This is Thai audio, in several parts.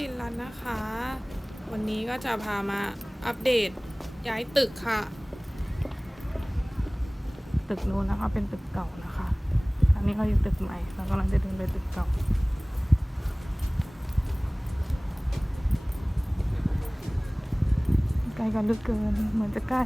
ลินรัตน์นะคะ วันนี้ก็จะพามาอัปเดตย้ายตึกค่ะ ตึกนู้นนะคะ เป็นตึกเก่านะคะ อันนี้เราอยู่ตึกใหม่เรากำลังจะเดินไปตึกเก่า ไกลกันลึกเกิน เหมือนจะใกล้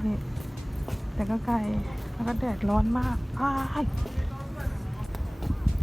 แต่ก็ไกล แล้วก็แดดร้อนมากอ้าย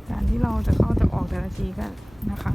การที่เราจะเข้าจะออกแต่ละทีก็นะคะ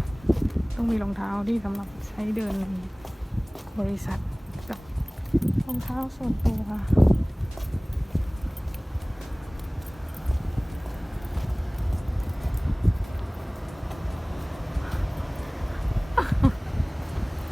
ต้องมีรองเท้าที่สำหรับใช้เดินในบริษัทกับรองเท้าส่วนตัว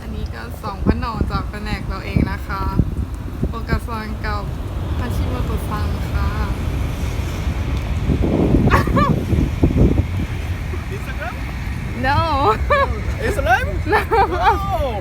อันนี้ก็สองพระนองจากแผนกเราเองนะคะโอกาซังกับฮาชิโมโตะซังค่ะ Instagram? no Instagram? Oh!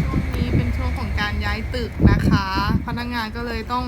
ช่วงนี้เป็นช่วงของการย้าย ตึกนะคะ พนักงานก็เลยต้อง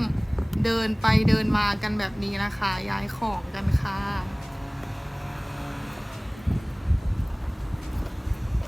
เดินไปเดินมากันแบบนี้นะคะ ย้ายของกันค่ะ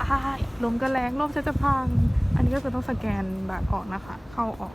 อ้ายลมก็แรงลมจะจะพัง อันนี้ก็คือต้องสแกนบัตรออกนะคะ เข้าออก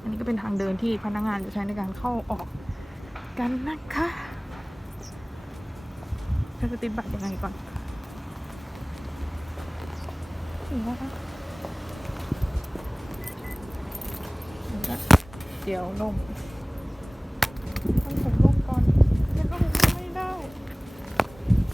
อันนี้ก็เป็นทางเดินที่พนักงานจะใช้ในการเข้าออกกันนะคะจะจะติดบัตรยังไงก่อน ถึงแล้วค่ะเดี๋ยวลมต้องใส่ร่มก่อนเดี๋ยวก็ลมไม่ได้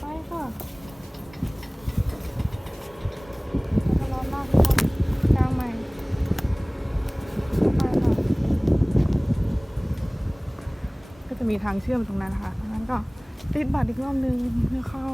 ไปค่ะร้อนมากทุกคนกลางใหม่ไปค่ะก็จะมีทางเชื่อมตรงนั้นนะคะดังนั้นก็ติดบัตรอีกรอบนึงเพื่อเข้า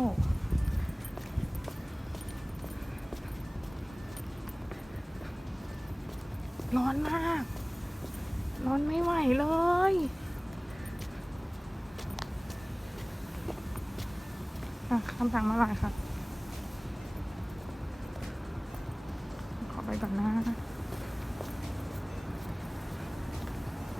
ร้อนมาก ร้อนไม่ไหวเลย อะคำสั่งมาลายค่ะ ขอไปก่อนนะ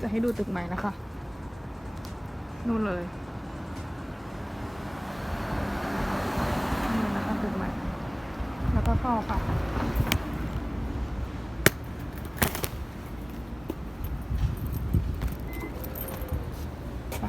จะให้ดูตึกใหม่นะคะ นู่นเลยนี่นนะคะตึกใหม่ แล้วก็เข้าค่ะ ไป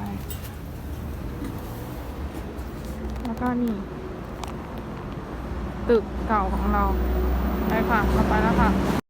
แล้วก็นี่ ตึกเก่าของเรา ไปค่ะเราไปแล้วค่ะ